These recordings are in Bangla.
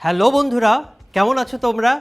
হ্যালো বন্ধুরা, কেমন আছো তোমরা?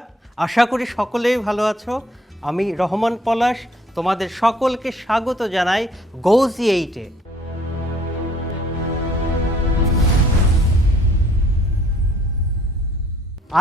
আশা করি সকলেই ভালো আছো। আমি রহমান পলাশ, তোমাদের সকলকে স্বাগত জানাই গৌজি এইটে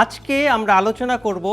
আজকে আমরা আলোচনা করব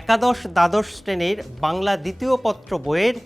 একাদশ দ্বাদশ শ্রেণির বাংলা দ্বিতীয় পত্র বইয়ের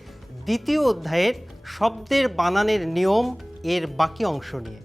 দ্বিতীয় অধ্যায়ের শব্দের বানানের নিয়ম এর বাকি অংশ নিয়ে।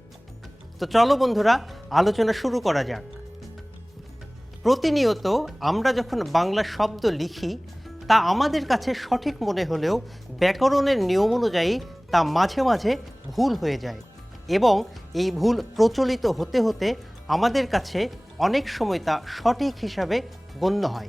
তো চলো বন্ধুরা, আলোচনা শুরু করা যাক। প্রতিনিয়ত আমরা যখন বাংলা শব্দ লিখি, তা আমাদের কাছে সঠিক মনে হলেও ব্যাকরণের নিয়ম অনুযায়ী তা মাঝে মাঝে ভুল হয়ে যায় এবং এই ভুল প্রচলিত হতে হতে আমাদের কাছে অনেক সময় তা সঠিক হিসাবে গণ্য হয়।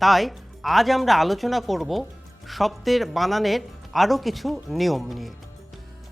তাই আজ আমরা আলোচনা করব শব্দের বানানের আরও কিছু নিয়ম নিয়ে।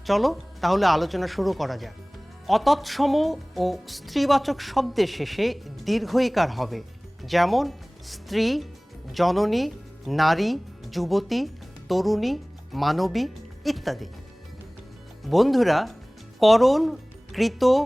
চলো তাহলে আলোচনা শুরু করা যাক। অতৎসম ও স্ত্রীবাচক শব্দের শেষে দীর্ঘইকার হবে। যেমন, স্ত্রী, জননী, নারী, যুবতী, তরুণী, মানবী ইত্যাদি। বন্ধুরা, করণ, কৃত,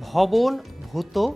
ভবন, ভূত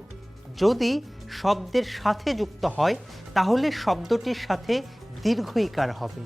যদি শব্দের সাথে যুক্ত হয়, তাহলে শব্দটির সাথে দীর্ঘইকার হবে।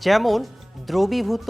যেমন দ্রবীভূত,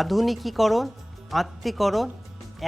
আধুনিকীকরণ, আত্মীকরণ,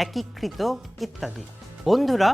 একীকৃত ইত্যাদি। বন্ধুরা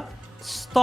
স্থ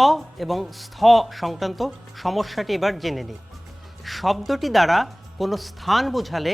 এবং স্থ সংক্রান্ত সমস্যাটি এবার জেনে নিই। শব্দটি দ্বারা কোনো স্থান বোঝালে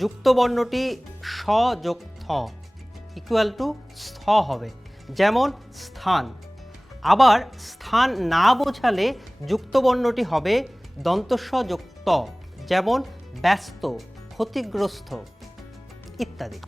যুক্তবর্ণটি স যোগ থ ইকুয়াল টু স্থ হবে, যেমন স্থান। আবার স্থান না বোঝালে যুক্তবর্ণটি হবে দন্তস্ব যোগ ত, যেমন ব্যস্ত, ক্ষতিগ্রস্ত। ইত্যাদি।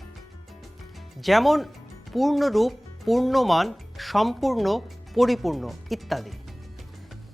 যেমন পূর্ণরূপ, পূর্ণমান, সম্পূর্ণ, পরিপূর্ণ ইত্যাদি।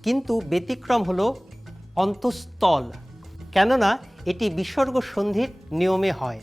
কিন্তু ব্যতিক্রম হলো অন্তঃস্থল, কেননা এটি বিসর্গ সন্ধির নিয়মে হয়।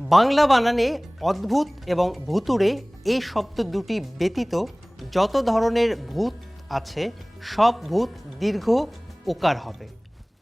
বাংলা বানানে অদ্ভুত এবং ভুতুড়ে এই শব্দ দুটি ব্যতীত যত ধরনের ভূত আছে, সব ভূত দীর্ঘ ওকার হবে।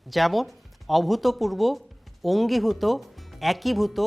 যেমন অভূতপূর্ব, অঙ্গীভূত একীভূত,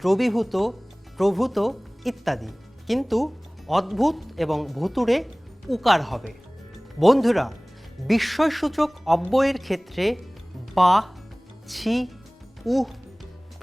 দ্রবীভূত, প্রভূত ইত্যাদি। কিন্তু অদ্ভুত এবং ভুতুড়ে উকার হবে। বন্ধুরা, বিস্ময়সূচক অব্যয়ের ক্ষেত্রে বা, ছি, উহ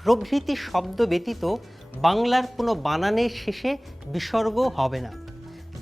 প্রভৃতি শব্দ ব্যতীত বাংলার কোনো বানানের শেষে বিসর্গ হবে না।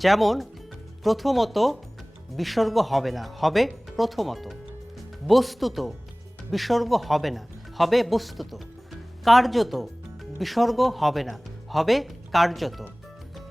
যেমন, প্রথমত বিসর্গ হবে না, হবে প্রথমত। বস্তুত বিসর্গ হবে না, হবে বস্তুত। কার্যত বিসর্গ হবে না, হবে কার্যত।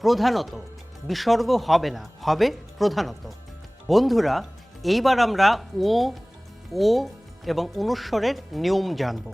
প্রধানত, বিসর্গ হবে না, হবে প্রধানত। বন্ধুরা, এইবার আমরা ও ও এবং অনুস্বরের নিয়ম জানব।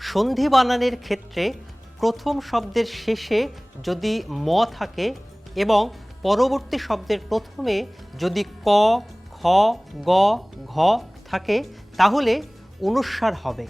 সন্ধি বানানের ক্ষেত্রে প্রথম শব্দের শেষে যদি ম থাকে এবং পরবর্তী শব্দের প্রথমে যদি ক, খ, গ, ঘ থাকে, তাহলে অনুস্বার হবে।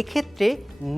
এক্ষেত্রে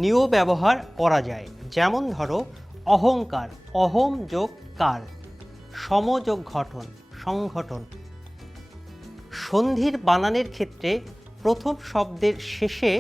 নিয় ব্যবহার করা যায়। যেমন ধরো, অহংকার, অহম যোগ কার, সমযোগ ঘটন, সংঘটন। সন্ধির বানানের ক্ষেত্রে প্রথম শব্দের শেষে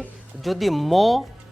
যদি ম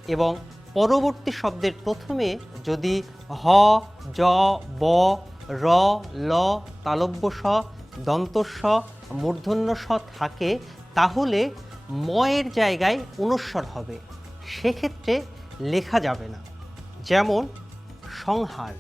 এবং পরবর্তী শব্দের প্রথমে যদি হ, জ, ব, র, ল, তালব্য স, দন্তস্ব, মূর্ধন্য স থাকে, তাহলে ময়ের জায়গায় অনুস্বর হবে। সেক্ষেত্রে লেখা যাবে না। যেমন, সংহার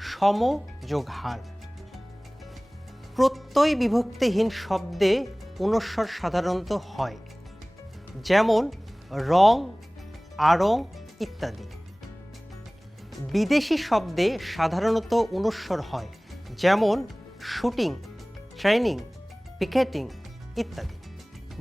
সম যোগ হার প্রত্যয় বিভক্তিহীন শব্দে অনুস্বর সাধারণত হয়। যেমন, রং, আরং ইত্যাদি। বিদেশি শব্দে সাধারণত অনুস্বর হয়, যেমন, শুটিং, ট্রেনিং, পিকেটিং ইত্যাদি।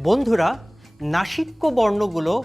বন্ধুরা, নাসিক্য বর্ণগুলো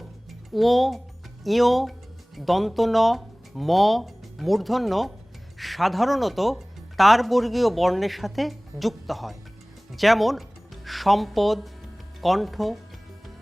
ও ইয় দন্তন ম, মূর্ধন্য সাধারণত তার বর্গীয় বর্ণের সাথে যুক্ত হয়। যেমন, সম্পদ, কণ্ঠ,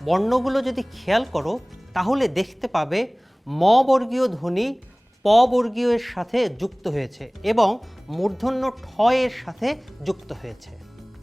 বর্ণগুলো যদি খেয়াল করো, তাহলে দেখতে পাবে ম বর্গীয় ধ্বনি প বর্গীয় এর সাথে যুক্ত হয়েছে এবং মূর্ধন্য ঠ এর সাথে যুক্ত হয়েছে।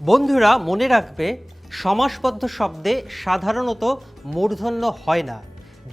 বন্ধুরা, মনে রাখবে, সমাসবদ্ধ শব্দে সাধারণত মূর্ধন্য হয় না।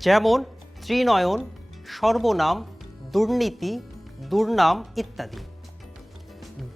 যেমন ত্রিনয়ন, সর্বনাম, দুর্নীতি, দুর্নাম ইত্যাদি।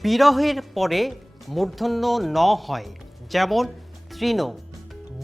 বিরহের পরে মূর্ধন্য ন হয়, যেমন তৃণ,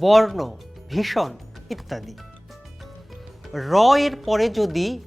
বর্ণ, ভীষণ ইত্যাদি। র এর পরে যদি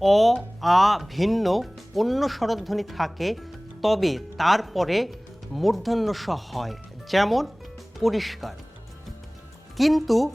অ, আ, ভিন্ন অন্য স্বরধ্বনি থাকে, তবে তারপরে মূর্ধন্য স হয়, যেমন পরিষ্কার। কিন্তু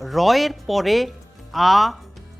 র এর পরে আ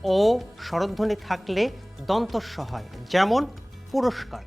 ও স্বরধ্বনি থাকলে দন্তস্ব হয়, যেমন পুরস্কার।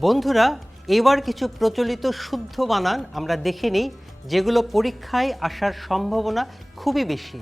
বন্ধুরা, এবার কিছু প্রচলিত শুদ্ধ বানান আমরা দেখে নিই, যেগুলো পরীক্ষায় আসার সম্ভাবনা খুবই বেশি।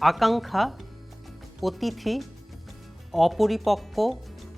আকাঙ্ক্ষা, অতিথি, অপরিপক্ক,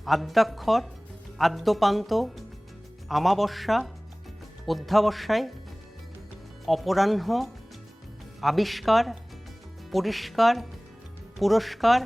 আদ্যাক্ষর, আদ্যপান্ত, আমাবস্যা, অধ্যাবস্যায়, অপরাহ্ন, আবিষ্কার, পরিষ্কার পুরস্কার,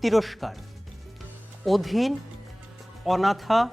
তিরস্কার। অধীন, অনাথা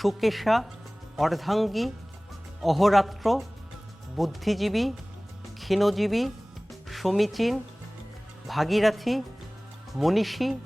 সুকেশা অর্ধাঙ্গী, অহরাত্র, বুদ্ধিজীবী, ক্ষীণজীবী, সমীচীন, ভাগীরথী, মনীষী,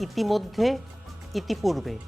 ইতিমধ্যে, ইতিপূর্বে।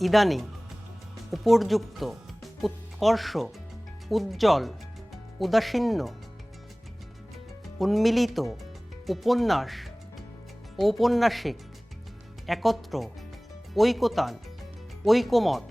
ইদানিং, উপর্যুক্ত, উৎকর্ষ, উজ্জ্বল, উদাসীন্য, উন্মিলিত উপন্যাস, ঔপন্যাসিক, একত্র, ঐকতান, ঐকমত,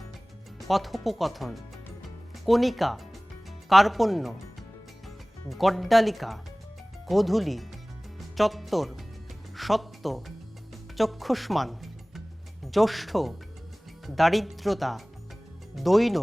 কথোপকথন, কণিকা, কার্পণ্য, গড্ডালিকা, গোধূলি, চত্বর সত্য চক্ষুষ্মান, জ্যৈষ্ঠ, দারিদ্রতা, দৈন,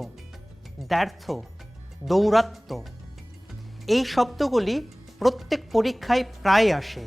দ্ব্যর্থ দৌরাত্ম এই শব্দগুলি প্রত্যেক পরীক্ষায় প্রায় আসে।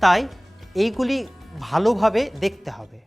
তাই এইগুলি ভালোভাবে দেখতে হবে।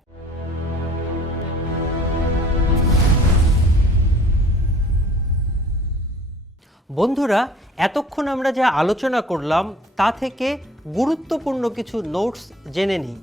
বন্ধুরা, এতক্ষণ আমরা যা আলোচনা করলাম, তা থেকে গুরুত্বপূর্ণ কিছু নোটস জেনে নিই।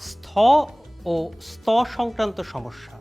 স্থ ও স্ত সংক্রান্ত সমস্যা।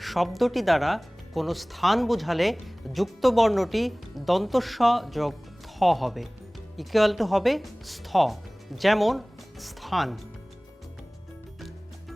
শব্দটি দ্বারা কোনো স্থান বোঝালে যুক্তবর্ণটি দন্তস্ব যোগ হবে ইকুয়াল টু হবে স্থ, যেমন স্থান।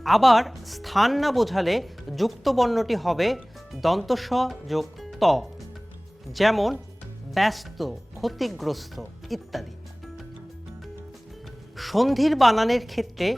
আবার স্থান না বোঝালে যুক্ত বর্ণটি হবে দন্তস্ব যোগ ত, যেমন ব্যস্ত, ক্ষতিগ্রস্ত ইত্যাদি। সন্ধির বানানের ক্ষেত্রে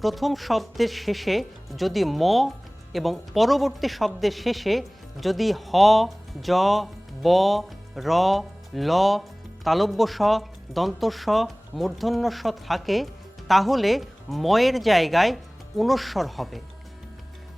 প্রথম শব্দের শেষে যদি ম এবং পরবর্তী শব্দের শেষে যদি হ, জ, ব, র, ল তালব্য স দন্তস্ব মূর্ধন্য স থাকে, তাহলে ময়ের জায়গায় উনস্বর হবে।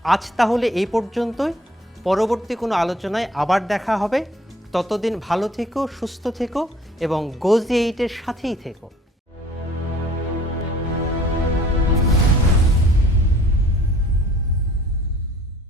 আজ তাহলে এই পর্যন্তই। পরবর্তী কোনো আলোচনায় আবার দেখা হবে। ততদিন ভালো থেকো, সুস্থ থেকো এবং গোজি এইটের সাথেই থেকো।